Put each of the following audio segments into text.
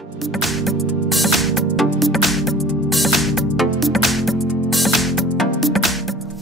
Thank you.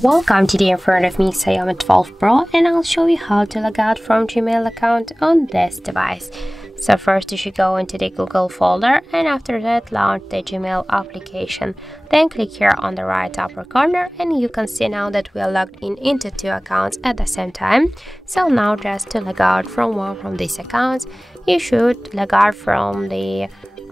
Welcome today in front of me Xiaomi 12 Pro and I'll show you how to log out from Gmail account on this device. So first you should go into the Google folder and after that launch the Gmail application. Then click here on the right upper corner and you can see now that we are logged in into two accounts at the same time. So now just to log out from one from these accounts, you should log out from the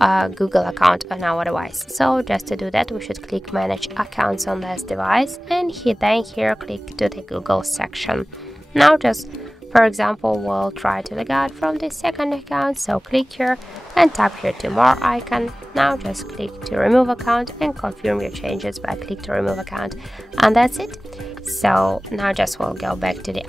uh, Google account on our device. So just to do that, we should click manage accounts on this device and he then here click to the Google section. Now just for example, we'll try to log out from the second account, so click here and tap here to more icon. Now just click to remove account and confirm your changes by click to remove account and that's it. So now just we'll go back to the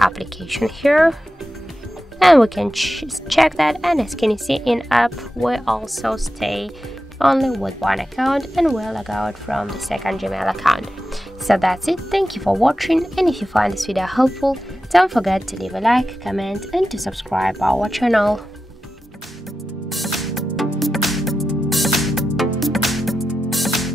application here and we can ch check that and as can you see in app we also stay only with one account and we'll log out from the second Gmail account. So that's it, thank you for watching and if you find this video helpful, don't forget to leave a like, comment and to subscribe our channel.